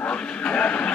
Thank you.